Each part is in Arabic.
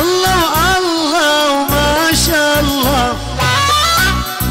الله الله شاء الله.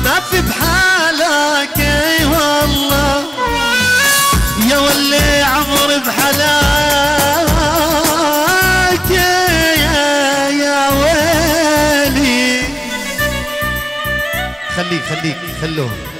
ما في بحالك والله. يا عمر يا ويلي. خليك خليك خلوه.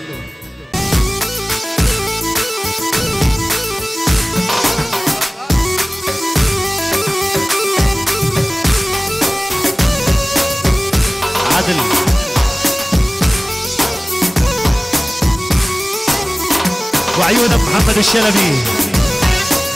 وعيونك محمد الشلبي.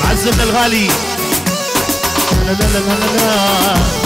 معزمنا الغالي. لا لا لا لا لا,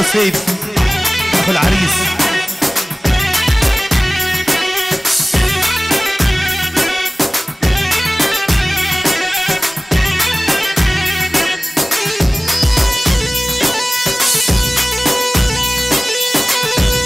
أبو سيف اخو العريس.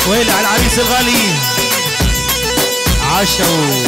ويلي على العريس الغالي. عاشوا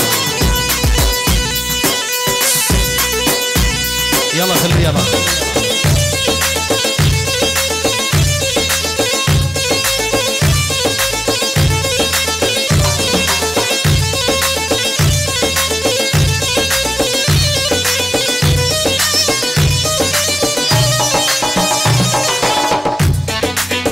يلا خلي يلا.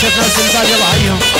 现在跟大家来一。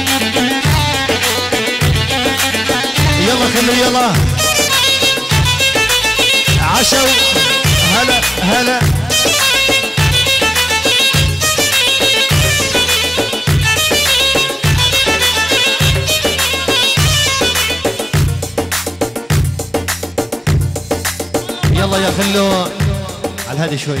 على الهادي شوي.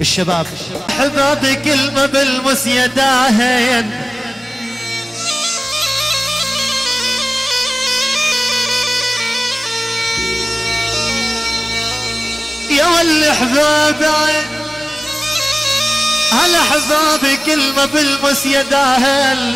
الشباب. حبابي كلمة بالمس يداهن يا هلا حبابي كلمة بالمس يداهن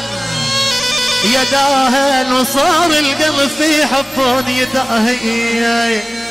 يداهن وصار القلب في حبون يداهن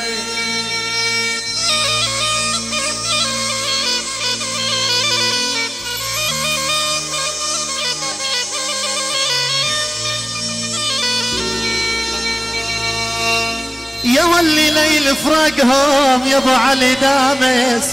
واللي ليل فراقهم يا ابو علي دامس.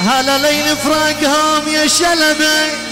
هلا ليل فراقهم يا شلبي.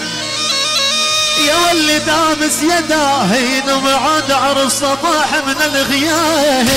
يا واللي دامس يا داهين ومعاد عرس صباح من الغياب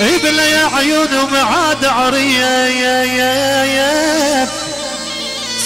ابلا يا عيون ومعاد عريه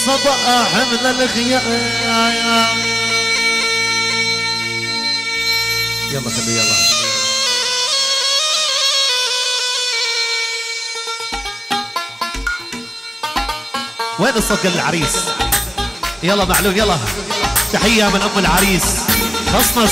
يا يا يا صباح من الغياب يلا خلي يلا. وين الصفقة للعريس يلا معلوم يلا. تحية من أم العريس. خصمص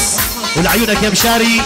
ولعيونك يا مشاري.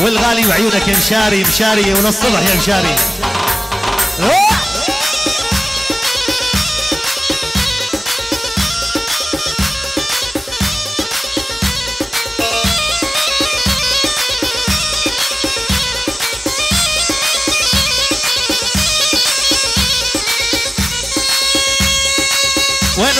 والغالي وعيونك يا مشاري. مشاري وللصبح يا مشاري.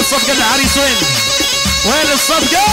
الصفقة للعريس وين وين الصفقة؟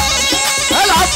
العب.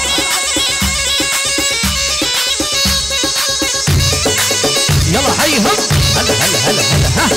يلا حيهم هلا هلا هلا هلا ها.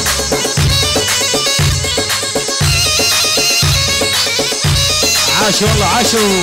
عاشوا والله عاشوا.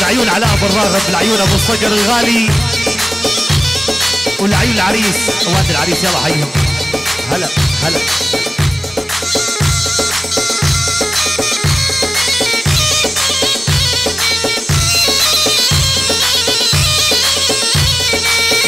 العيون علاء أبو الراغب العيون أبو الصقر الغالي. والعيون العريس. واد العريس يلا حيهم هلا هلا.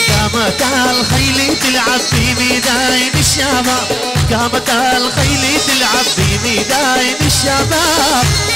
قامت الخيل تلعب في ميدان الشباب. قامت الخيل تلعب في ميدان الشباب.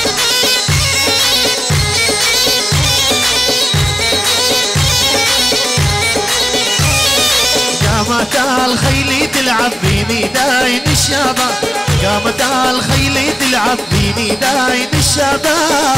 قامت الخيل تلعب في ميدان الشباب. قامت الخيل تلعب في ميدان الشباب.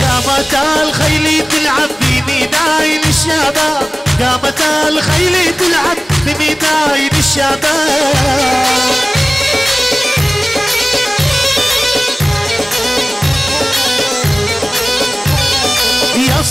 قامت الخيل تلعب في ميدان الشباب. قامت الخيل تلعب في ميدان الشباب.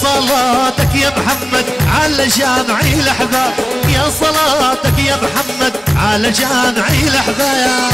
صلاتك يا محمد على جامعي الأحباب. يا صلاتك يا محمد على جامعي هلا هلا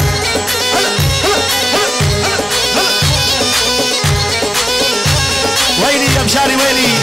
ويلي يا مشاري ويلي.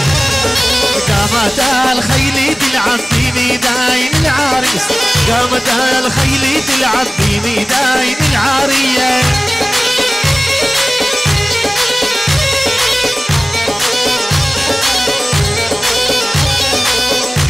قامت الخيل تلعب في ميدان العريس قامت الخيل تلعب في ميدان العرية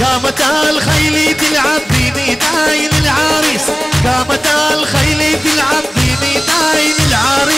قامت الخيل تلعب في ميدان العريس. قامت الخيل تلعب في ميدان العريس.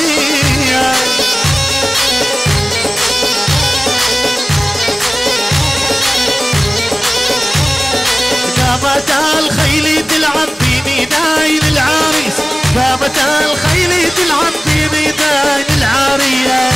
قامت الخيل تلعب في ميدان العريس. قامت الخيل تلعب في ميدان العرية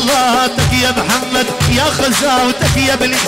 يا صلاتك يا محمد يا خزاوتك يا ابليس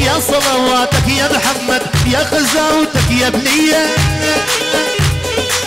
يا صلواتك يا محمد يا خزاوتك يا بنية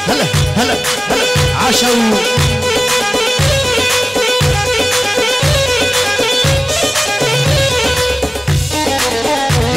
هلا هلا هلا عاشوا.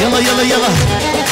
يلا يلا يلا.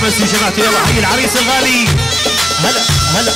ثار مسي جماعتي يلا حي العريس الغالي. هلا هلا.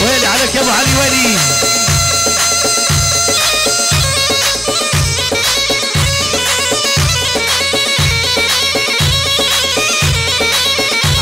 ويلي عليك يا أبو علي ويلي.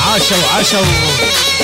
عاشوا عاشوا.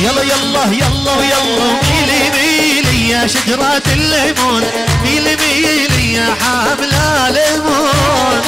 يلا يلا يلا يلا ميلي ميلي يا شجرة الليمون ميلي ميلي يا حامل الليمون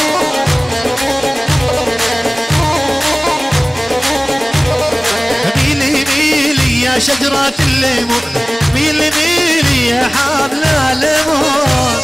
ميلي ميلي يا شجرة الليمون ميلي ميلي يا حامل الليمون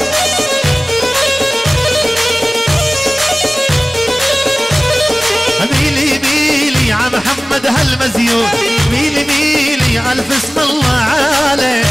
محمد هالمزيون. ميلي ميلي ألف اسم الله عليه.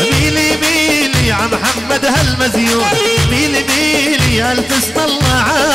ميلي ميلي يا محمد هالمزيون. ميلي ميلي ألف اسم الله عليه.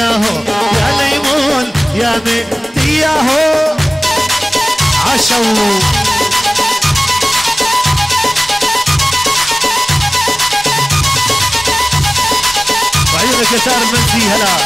ياهو يا ليمون يا مهدي ياهو عشو وعيونك يا سار المنسي هلا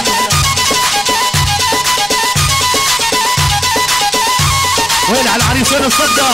وين على العريس وين الصدى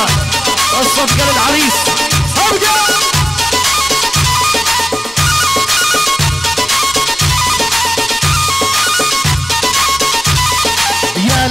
الصدقة للعريس صدقة يا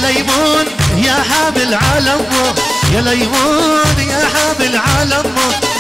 ليمون يا حامل علم يا ليمون يا حامل علم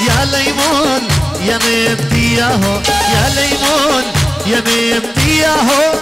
يا ليمون يا مبدي ياهو يا ليمون يا مبدي ياهو.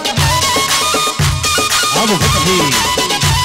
ابو فتحي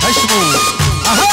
هشمو أها.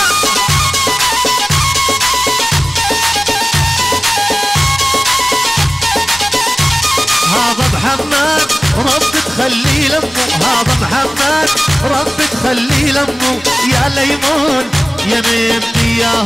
هذا محمد رب تخلي لمه هذا محمد. رب تخلي لمه يا ليمون يا مبدي ياهو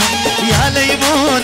يا ليمون.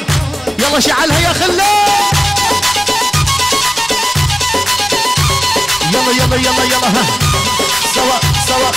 يلا شعلها يا خلاه يلا يلا يلا يلا ها. سوا سوا.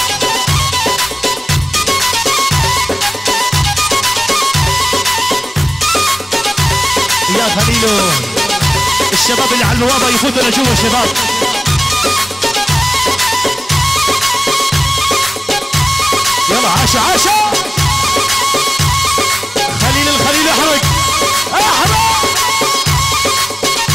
يا خليلو الشباب اللي على البوابه يفوتوا لجوا شباب يلا عاشا عاشا خليل الخليل احرق احرق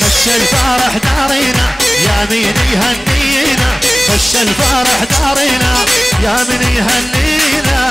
خش الفرح دارينا يا مين يهنينا؟ خش الفرح دارينا يا من يهنينا؟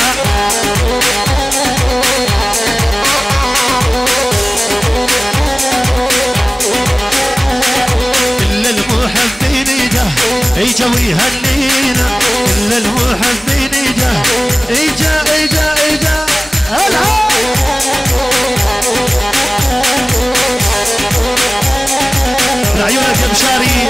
ويهنينا كل المحبين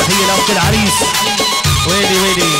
أحلى تحية لأخت العريس. ويلي ويلي.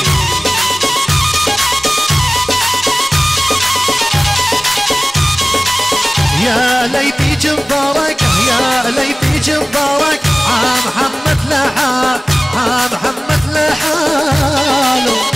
يا ليتي جبارك يا ليتي جبارك. عم محمد لحال عم محمد لحاله.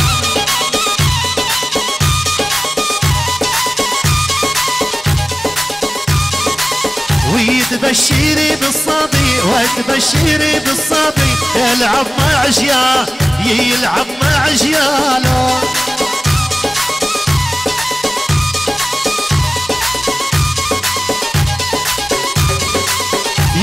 ويتبشري بالصبي وتبشري بالصبي. يلعب مع عشياه يلعب مع عشياله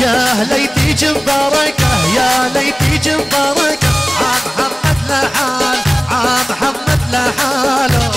يا ليتي جبارك يا ليتي جبارك عم محمد لحال عم محمد لحاله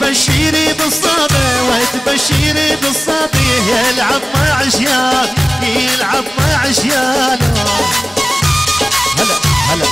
ويتبشري بالصبي ويتبشري بالصبي يلعب مع عشيان يلعب مع عشيانه هلا هلا.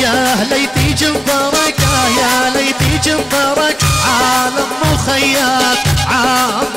يا ليتي جبارك يا ليتي جبارك عالم مخيات عالم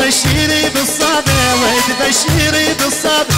ويتبشري بالصبي ويتبشري بالصبي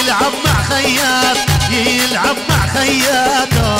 يلعب مع خياط يلعب مع خياطه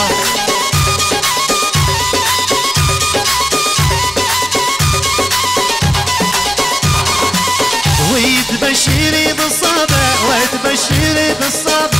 ويتبشري بالصبي ويتبشري بالصبي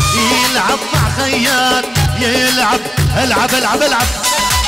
يلعب مع خياط يلعب العب العب العب.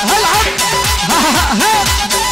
العب. ها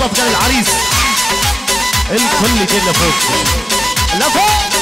الصفقه للعريس الكل جاي لفوق لفوق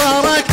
ليتي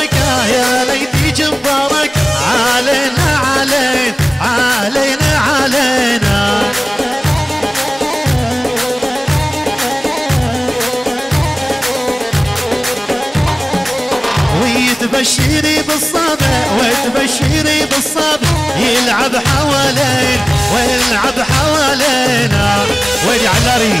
بالصبا يلعب حوالين ويلعب حوالينا. ويلي علاري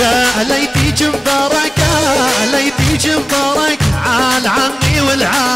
يا ليتي جبارك يا ليتي جبارك عال عمي والعام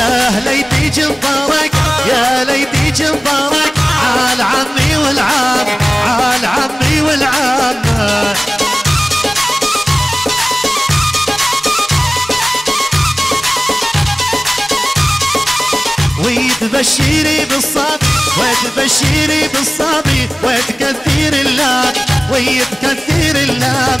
وتبشري بالصبي وتكثير اللام ويتكثير اللام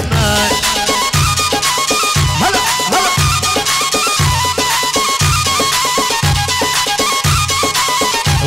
هلا هلا.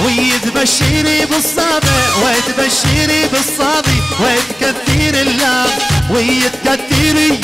ويتبشري بالصبي وتبشري بالصبي وتكثير اللام ويتكثري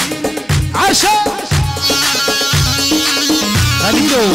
عشا خليلو